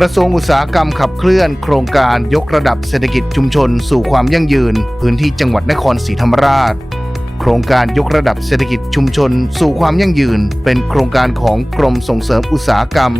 กระทรวงอุตสาหกรรมขับเคลื่อนโครงการยกระดับเศรษฐกิจชุมชนสู่ความยั่งยืน พื้นที่จังหวัดนครศรีธรรมราช โครงการยกระดับเศรษฐกิจชุมชน สู่ความยั่งยืน เป็นโครงการของกรมส่งเสริมอุตสาหกรรม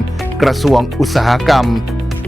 กระทรวงอุตสาหกรรม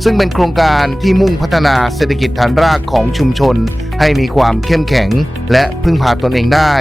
ซึ่งเป็นโครงการที่มุ่งพัฒนาเศรษฐกิจฐานรากของชุมชน ให้มีความเข้มแข็ง และพึ่งพาตนเองได้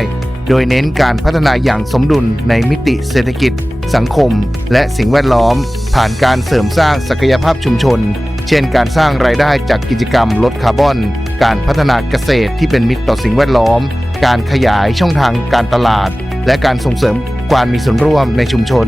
โดยเน้นการพัฒนาอย่างสมดุลในมิติเศรษฐกิจ สังคม และสิ่งแวดล้อม ผ่านการเสริมสร้างศักยภาพชุมชน เช่น การสร้างรายได้จากกิจกรรมลดคาร์บอน การพัฒนาเกษตรที่เป็นมิตรต่อสิ่งแวดล้อม การขยายช่องทางการตลาด และการส่งเสริมการมีส่วนร่วมในชุมชน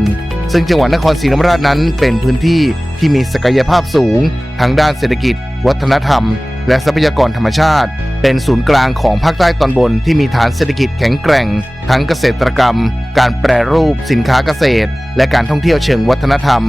ซึ่งจังหวัดนครศรีธรรมราชนั้นเป็นพื้นที่ที่มีศักยภาพสูง ทั้งด้านเศรษฐกิจ วัฒนธรรม และทรัพยากรธรรมชาติ เป็นศูนย์กลางของภาคใต้ตอนบนที่มีฐานเศรษฐกิจแข็งแกร่ง ทั้งเกษตรกรรม การแปรรูปสินค้าเกษตร และการท่องเที่ยวเชิงวัฒนธรรม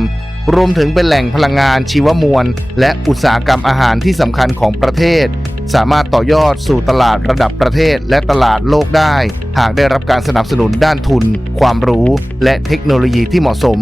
รวมถึงเป็นแหล่งพลังงานชีวมวล และอุตสาหกรรมอาหารที่สำคัญของประเทศ สามารถต่อยอดสู่ตลาดระดับประเทศและตลาดโลกได้ หากได้รับการสนับสนุนด้านทุน ความรู้ และเทคโนโลยีที่เหมาะสม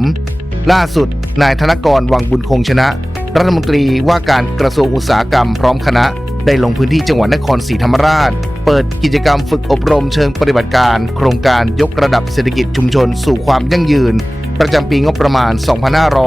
ล่าสุดนายธนกรวังบุญคงชนะ รัฐมนตรีว่าการกระทรวงอุตสาหกรรมพร้อมคณะ ได้ลงพื้นที่จังหวัดนครศรีธรรมราช เปิดกิจกรรมฝึกอบรมเชิงปฏิบัติการ โครงการยกระดับเศรษฐกิจชุมชนสู่ความยั่งยืน ประจำปีงบประมาณ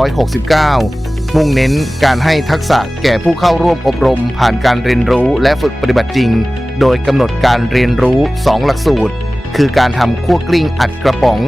2569 มุ่งเน้นการให้ทักษะแก่ผู้เข้าร่วมอบรม ผ่านการเรียนรู้และฝึกปฏิบัติจริง โดยกำหนดการเรียนรู้ 2 หลักสูตร คือการทำคั่วกลิ้งอัดกระป๋อง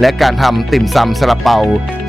และการทำติ่มซำซาลาเปา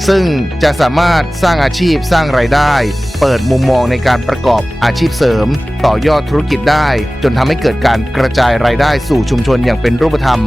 ซึ่งจะสามารถสร้างอาชีพสร้างไรายได้ เปิดมุมมองในการประกอบอาชีพเสริม ต่อยอดธุรกิจได้ จนทำให้เกิดการกระจายรายได้สู่ชุมชนอย่างเป็นรูปธรรม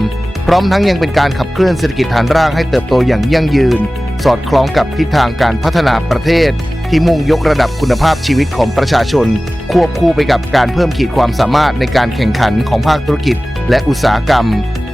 พร้อมทั้งยังเป็นการขับเคลื่อนเศรษฐกิจฐานรากให้เติบโตอย่างยั่งยืน สอดคล้องกับทิศทางการพัฒนาประเทศ ที่มุ่งยกระดับคุณภาพชีวิตของประชาชน ควบคู่ไปกับการเพิ่มขีดความสามารถในการแข่งขันของภาคธุรกิจ และอุตสาหกรรม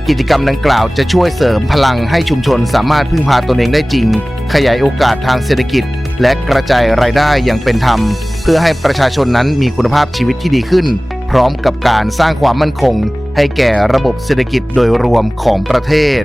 กิจกรรมดังกล่าวจะช่วยเสริมพลังให้ชุมชนสามารถพึ่งพาตนเองได้จริง ขยายโอกาสทางเศรษฐกิจ และกระจายรายได้อย่างเป็นธรรม เพื่อให้ประชาชนนั้นมีคุณภาพชีวิตที่ดีขึ้น พร้อมกับการสร้างความมั่นคง ให้แก่ระบบเศรษฐกิจโดยรวมของประเทศ